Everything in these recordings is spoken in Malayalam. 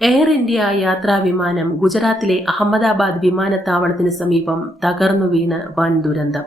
എയർ ഇന്ത്യ യാത്രാ വിമാനം ഗുജറാത്തിലെ അഹമ്മദാബാദ് വിമാനത്താവളത്തിന് സമീപം തകർന്നു വീണ് വൻ ദുരന്തം.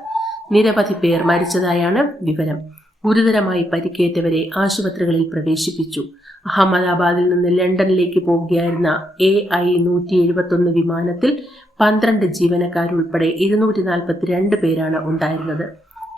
നിരവധി പേർ മരിച്ചതായാണ് വിവരം. ഗുരുതരമായി പരിക്കേറ്റവരെ ആശുപത്രികളിൽ പ്രവേശിപ്പിച്ചു. അഹമ്മദാബാദിൽ നിന്ന് ലണ്ടനിലേക്ക് പോവുകയായിരുന്ന എ ഐ നൂറ്റി എഴുപത്തൊന്ന് വിമാനത്തിൽ പന്ത്രണ്ട് ജീവനക്കാരുൾപ്പെടെ ഇരുന്നൂറ്റി നാൽപ്പത്തിരണ്ട് പേരാണ് ഉണ്ടായിരുന്നത്.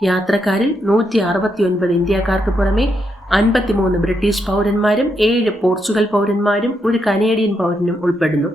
യാത്രക്കാരിൽ നൂറ്റി അറുപത്തിയൊൻപത് ഇന്ത്യക്കാർക്ക് പുറമെ അൻപത്തിമൂന്ന് ബ്രിട്ടീഷ് പൗരന്മാരും ഏഴ് പോർച്ചുഗൽ പൗരന്മാരും ഒരു കനേഡിയൻ പൗരനും ഉൾപ്പെടുന്നു.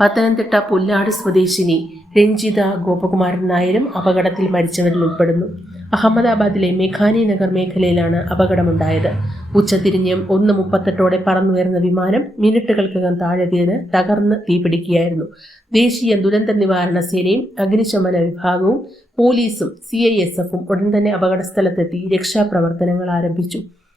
പത്തനംതിട്ട പുല്ലാട് സ്വദേശിനി രഞ്ജിത ഗോപകുമാരൻ നായരും അപകടത്തിൽ മരിച്ചവരിൽ ഉൾപ്പെടുന്നു. അഹമ്മദാബാദിലെ മെഖാനി നഗർ മേഖലയിലാണ് അപകടമുണ്ടായത്. ഉച്ചതിരിഞ്ഞ് ഒന്ന് മുപ്പത്തെട്ടോടെ പറന്നുയർന്ന വിമാനം മിനിറ്റുകൾക്കകം താഴെ വീണ് തകർന്ന് തീപിടിക്കുകയായിരുന്നു. ദേശീയ ദുരന്ത നിവാരണ സേനയും അഗ്നിശമന വിഭാഗവും പോലീസും സി ഉടൻ തന്നെ അപകടസ്ഥലത്തെത്തി രക്ഷാപ്രവർത്തനങ്ങൾ ആരംഭിച്ചു.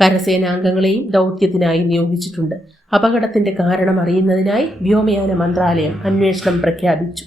കരസേനാംഗങ്ങളെയും ദൗത്യത്തിനായി നിയോഗിച്ചിട്ടുണ്ട്. അപകടത്തിന്റെ കാരണം അറിയുന്നതിനായി വ്യോമയാന മന്ത്രാലയം അന്വേഷണം പ്രഖ്യാപിച്ചു.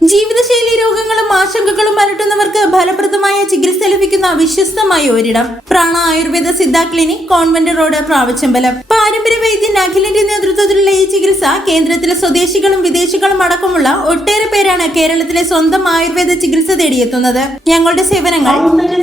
ജീവിതശൈലി രോഗങ്ങളും ആശങ്കകളും അലട്ടുന്നവർക്ക് ഫലപ്രദമായ ചികിത്സ ലഭിക്കുന്ന വിശ്വസ്തമായ ഒരിടം. Prana Ayurveda Siddha clinic convent road Pravachambalam പാരമ്പര്യ വൈദ്യൻ അഖിലിന്റെ നേതൃത്വത്തിലുള്ള ഈ ചികിത്സ കേന്ദ്രത്തിലെ സ്വദേശികളും വിദേശികളും അടക്കമുള്ള ഒട്ടേറെ പേരാണ് കേരളത്തിലെ സ്വന്തം ആയുർവേദ ചികിത്സ തേടിയെത്തുന്നത്. ഞങ്ങളുടെ സേവനങ്ങൾ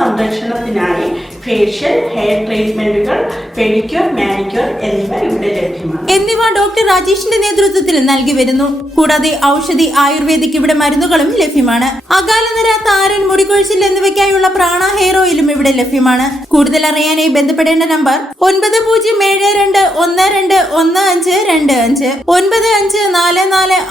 സംരക്ഷണത്തിനായി ഫേഷ്യൽ ഹെയർ ട്രീറ്റ്മെന്റുകൾ പെഡിക്യൂർ മാനിക്യൂർ എന്നിവ ഇവിടെ ലഭ്യമാണ്. എന്നിവ ഡോക്ടർ രാജേഷിന്റെ നേതൃത്വത്തിൽ നൽകി വരുന്നു. കൂടാതെ ഔഷധി ആയുർവേദിക് ഇവിടെ മരുന്നുകളും ലഭ്യമാണ്. അകാലനര താരൻ മുടികൊഴിച്ചിൽ എന്നിവയ്ക്കായുള്ള പ്രാണ ഹെയർ ഓയിലും ഇവിടെ ലഭ്യമാണ്. കൂടുതൽ അറിയാനായി ബന്ധപ്പെടേണ്ട നമ്പർ ഒൻപത് പൂജ്യം ഏഴ് രണ്ട് ഒന്ന് രണ്ട് ഒന്ന് അഞ്ച് രണ്ട് അഞ്ച് ഒൻപത് അഞ്ച് നാല് നാല്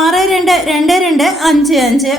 ആറ് രണ്ട് രണ്ട് രണ്ട് അഞ്ച് അഞ്ച്.